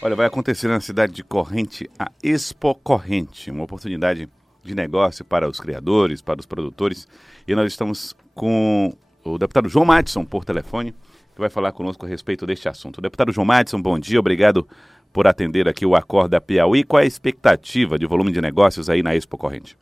Olha, vai acontecer na cidade de Corrente a Expo Corrente, uma oportunidade de negócio para os criadores, para os produtores. E nós estamos com o deputado João Madison por telefone, que vai falar conosco a respeito deste assunto. Deputado João Madison, bom dia, obrigado por atender aqui o Acorda Piauí. Qual é a expectativa de volume de negócios aí na Expo Corrente?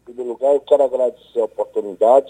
Em primeiro lugar, eu quero agradecer a oportunidade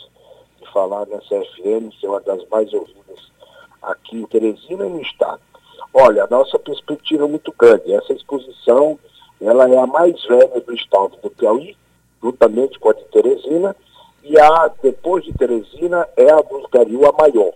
de falar nessa FM, ser uma das mais ouvidas aqui em Teresina e no Estado. Olha, a nossa perspectiva é muito grande. Essa exposição, ela é a mais velha do estado do Piauí, juntamente com a de Teresina, e a, depois de Teresina, é a do Piauí a maior.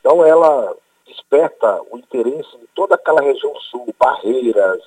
Então, ela desperta o interesse de toda aquela região sul, Barreiras,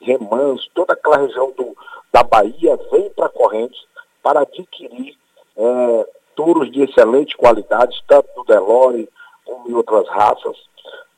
Remanso, toda aquela região do, da Bahia, vem para Correntes para adquirir é, touros de excelente qualidade, tanto do Delore como em outras raças.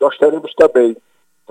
Nós teremos também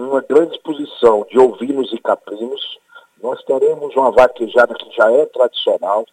uma grande exposição de ovinos e caprinos. Nós teremos uma vaquejada que já é tradicional,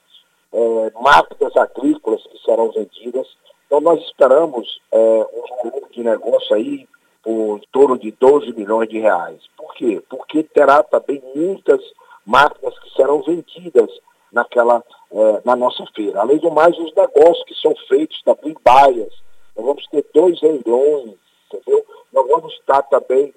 é, máquinas agrícolas que serão vendidas. Então nós esperamos é, um volume de negócio aí por em torno de 12 milhões de reais. Por quê? Porque terá também muitas máquinas que serão vendidas naquela, é, na nossa feira. Além do mais, os negócios que são feitos também em baias. Nós vamos ter dois leilões, entendeu? Nós vamos estar também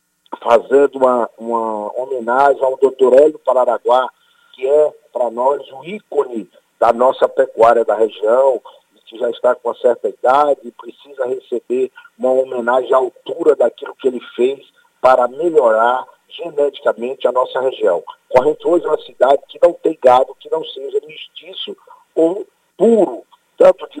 fazendo uma, uma homenagem ao doutor Hélio Pararaguá, que é para nós o ícone da nossa pecuária da região, que já está com uma certa idade e precisa receber uma homenagem à altura daquilo que ele fez para melhorar geneticamente a nossa região. Corrente hoje é uma cidade que não tem gado que não seja mestiço ou puro, tanto de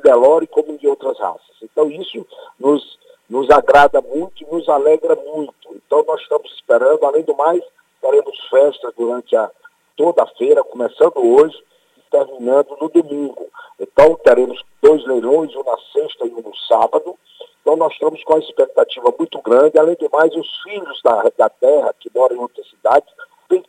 Delore como de outras raças. Então isso nos nos agrada muito e nos alegra muito. Então nós estamos esperando, além do mais, teremos festas durante a, toda a feira, começando hoje e terminando no domingo. Então teremos dois leilões, um na sexta e um no sábado. Então nós estamos com uma expectativa muito grande. Além do mais, os filhos da, da terra que moram em outras cidades vêm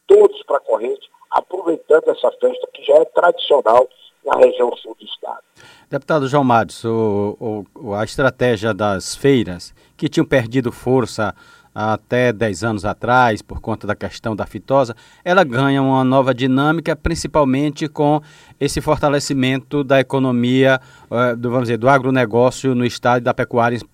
todos para a corrente, aproveitando essa festa que já é tradicional na região sul do estado. Deputado João Matos, o, o, a estratégia das feiras, que tinham perdido força até 10 anos atrás, por conta da questão da fitosa, ela ganha uma nova dinâmica, principalmente com esse fortalecimento da economia, eh, do, vamos dizer, do agronegócio no estado e da pecuária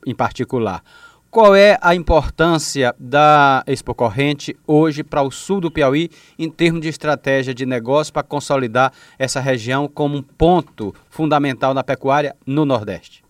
em particular. Qual é a importância da Expo Corrente hoje para o sul do Piauí em termos de estratégia de negócio para consolidar essa região como um ponto fundamental na pecuária no Nordeste?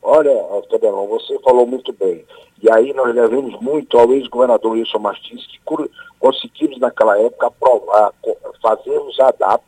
Olha, Federão, você falou muito bem. E aí nós levamos muito ao ex-governador Wilson Martins, que conseguimos naquela época fazermos a DAP,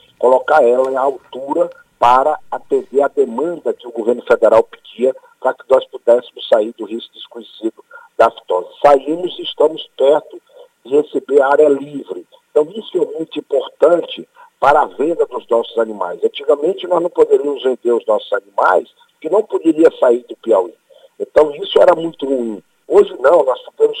colocar ela em altura para atender a demanda que o governo federal pedia para que nós pudéssemos sair do risco desconhecido da fitose. Saímos e estamos perto de receber área livre. Então isso é muito importante para a venda dos nossos animais. Antigamente nós não poderíamos vender os nossos animais que não poderia sair do Piauí. Então isso era muito ruim. Hoje não, nós podemos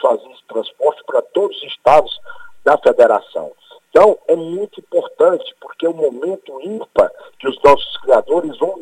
fazer esse transporte para todos os estados da federação. Então é muito importante porque é um momento ímpar que os nossos criadores vão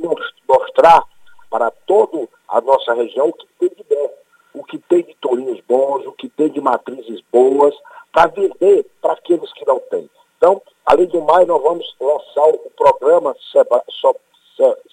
mostrar para toda a nossa região o que tem de bom, o que tem de tourinhos bons, o que tem de matrizes boas, para vender para aqueles que não têm. Então, além do mais, nós vamos lançar o programa Sebra,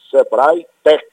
Sebrae Tech,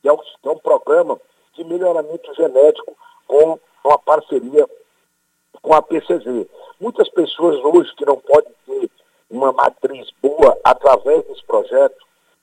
que é um, é programa melhoramento genético com uma parceria com a PCZ. Muitas pessoas hoje que não podem ter uma matriz boa através desse projeto,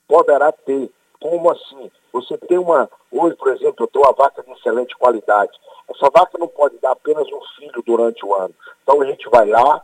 poderá ter. Como assim? Você tem uma, hoje, por exemplo, eu tenho uma vaca de excelente qualidade. Essa vaca não pode dar apenas um filho durante o ano. Então a gente vai lá,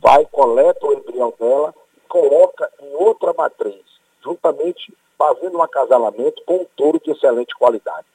vai, coleta o embrião dela coloca em outra matriz, juntamente fazendo um acasalamento com um touro de excelente qualidade.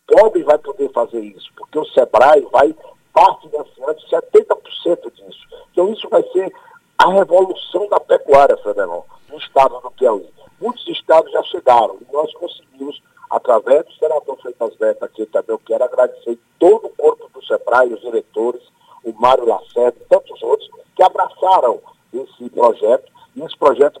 Pobre vai poder fazer isso, porque o Sebrae vai parte financiando 70% disso. Então isso vai ser a revolução da pecuária, Federal, no estado do Piauí. Muitos estados já chegaram e nós conseguimos através do senador Freitas Neto aqui também, eu quero agradecer todo o corpo do SEBRAE, os diretores, o Mário Lacerda e tantos outros, que abraçaram esse projeto. E esse projeto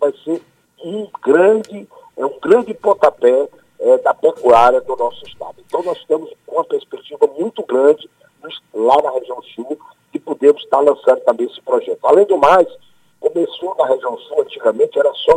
vai ser um grande, é um grande pontapé é, da pecuária do nosso estado. Então nós com uma perspectiva muito grande lá na região sul de podemos estar lançando também esse projeto. Além do mais, começou na região sul, antigamente era só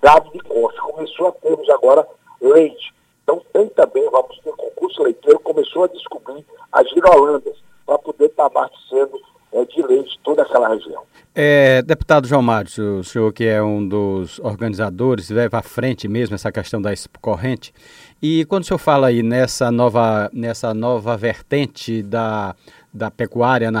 gado de corte, começou a termos agora leite. Então tem também, vamos ter concurso leiteiro, começou a descobrir as girolandas para poder estar abastecendo é, de leite toda aquela região. É, deputado João Márcio, o senhor que é um dos organizadores, leva à frente mesmo essa questão da corrente. E quando o senhor fala aí nessa nova, nessa nova vertente da, da pecuária na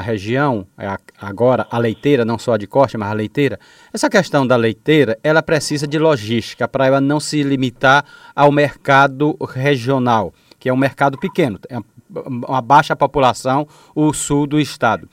região, é agora a leiteira, não só a de corte, mas a leiteira, essa questão da leiteira, ela precisa de logística para ela não se limitar ao mercado regional, que é um mercado pequeno, é uma baixa população, o sul do estado.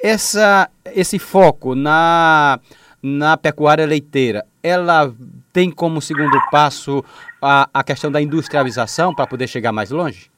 Essa, esse foco na, na pecuária leiteira, ela tem como segundo passo a, a questão da industrialização para poder chegar mais longe?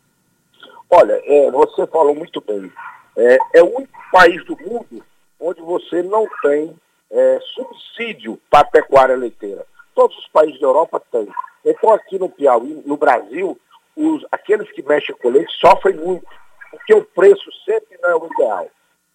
Olha, é, você falou muito bem. É, é, o único país do mundo onde você não tem é, subsídio para a pecuária leiteira. Todos os países da Europa têm. Então aqui no Piauí, no Brasil, os, aqueles que mexem com leite sofrem muito, porque o preço sempre não é o ideal.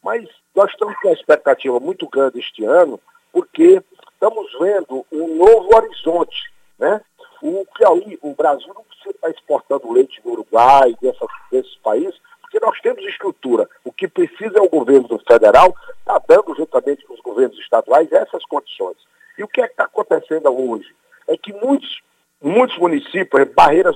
Mas nós estamos com uma expectativa muito grande este ano, porque estamos vendo um novo horizonte. Né? O Piauí, o Brasil não precisa estar exportando leite do Uruguai, dessas, desses países, porque nós temos estrutura. O que precisa é o governo federal estar tá dando, juntamente com os governos estaduais, essas condições. E o que é que está acontecendo hoje? É que muitos, muitos municípios, Barreiras,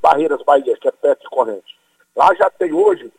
Barreiras Bahia, que é perto de Corrente, lá já tem hoje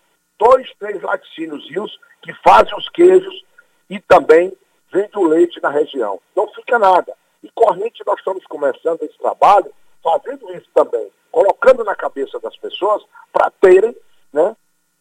dois, três laticínios rios que fazem os queijos e também vende o leite na região. Não fica nada. E corrente nós estamos começando esse trabalho, fazendo isso também, colocando na cabeça das pessoas para terem né,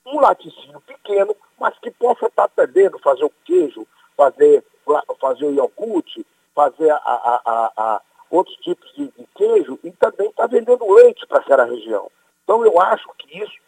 um laticínio pequeno, mas que possa estar atendendo, fazer o queijo, fazer, fazer o iogurte, fazer a, a, a, outros tipos de, de, queijo e também está vendendo leite para aquela região. Então eu acho que isso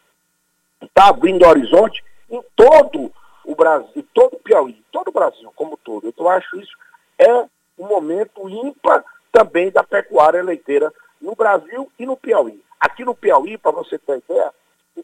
está abrindo horizonte em todo o Brasil, todo o Piauí, todo o Brasil como todo. Então, eu acho isso é um momento ímpar também da pecuária leiteira no Brasil e no Piauí. Aqui no Piauí, para você ter ideia,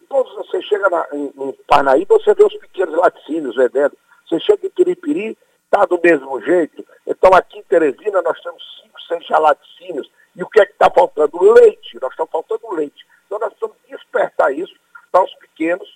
todos, você chega na, em, em Parnaíba, você vê os pequenos laticínios vendendo. Você chega em Piripiri, está do mesmo jeito. Então aqui em Teresina nós temos cinco, seis laticínios. E o que é que está faltando? Leite. Nós estamos faltando leite. Então nós precisamos despertar isso para os pequenos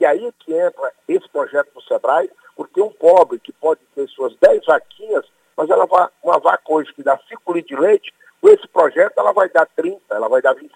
e aí é que entra esse projeto do SEBRAE, porque um pobre que pode ter suas 10 vaquinhas, mas ela vai, uma vaca hoje que dá 5 litros de leite, com esse projeto ela vai dar 30, ela vai dar 25,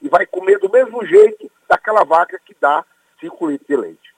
e vai comer do mesmo jeito daquela vaca que dá 5 litros de leite.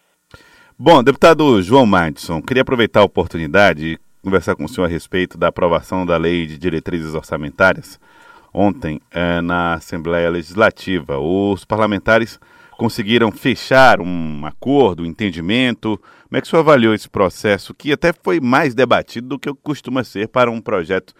Bom, deputado João Madison, queria aproveitar a oportunidade e conversar com o senhor a respeito da aprovação da lei de diretrizes orçamentárias ontem é, na Assembleia Legislativa. Os parlamentares conseguiram fechar um acordo, um entendimento? Como é que o senhor avaliou esse processo, que até foi mais debatido do que costuma ser para um projeto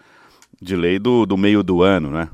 de lei do, do meio do ano, né?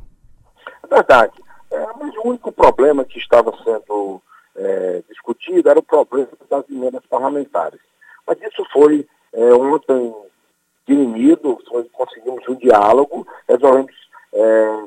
É verdade. É, mas o único problema que estava sendo é, discutido era o problema das emendas parlamentares. Mas isso foi é, ontem dirimido, conseguimos um diálogo, resolvemos é,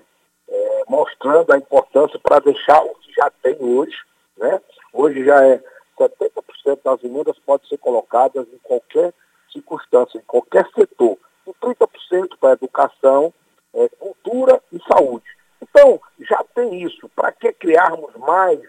é, mostrando a importância para deixar o que já tem hoje, né? Hoje já é 70% das emendas podem ser colocadas em qualquer circunstância, em qualquer setor. E 30% para educação, é, cultura e saúde. Então, já tem isso. Para que criarmos mais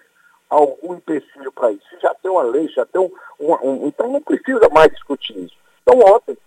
algum empecilho para isso? Já tem uma lei, já tem um, um, um, Então não precisa mais discutir isso. Então ontem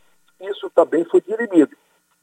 isso também foi dirimido.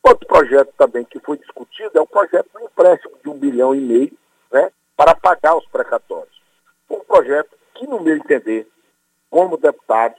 Outro projeto também que foi discutido é o projeto do empréstimo de um bilhão e meio né, para pagar os precatórios um projeto que, no meu entender, como deputado,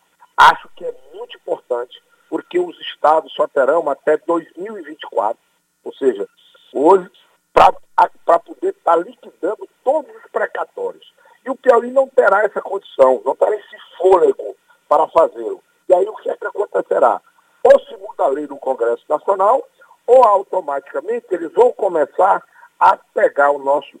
acho que é muito importante, porque os estados só terão até 2024, ou seja, hoje, para poder estar tá liquidando todos os precatórios. E o Piauí não terá essa condição, não terá esse fôlego para fazê-lo. E aí o que é que acontecerá? Ou se muda a lei do Congresso Nacional, ou automaticamente eles vão começar a pegar o nosso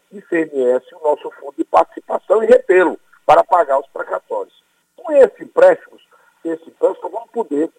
ICMS, o nosso fundo de participação e retê-lo para pagar os precatórios. Com esse empréstimo, esse empréstimo vamos poder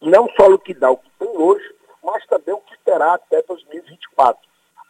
não só liquidar o que tem hoje, mas também o que terá até 2024.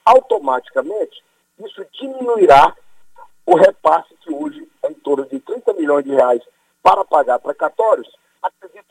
Automaticamente, isso diminuirá o repasse que hoje é em torno de 30 milhões de reais para pagar precatórios. Acredito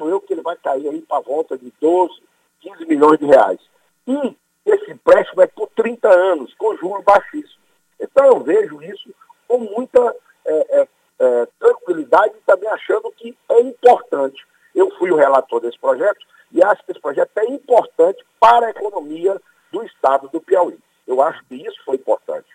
cair aí para volta de 12, 15 milhões de reais. E esse empréstimo é por 30 anos, com juros baixíssimos. Então eu vejo isso com muita é, é, é, tranquilidade e também achando que é importante. Eu fui o relator desse projeto e acho que esse projeto é importante para a economia do estado do Piauí. Eu acho que isso foi importante.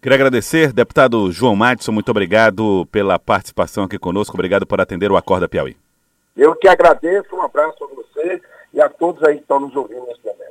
Queria agradecer, deputado João Madison, muito obrigado pela participação aqui conosco, obrigado por atender o Acorda Piauí. Eu que agradeço, um abraço a você e a todos aí que estão nos ouvindo nesse momento.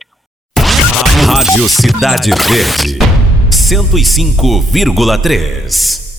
Rádio Cidade Verde, 105,3.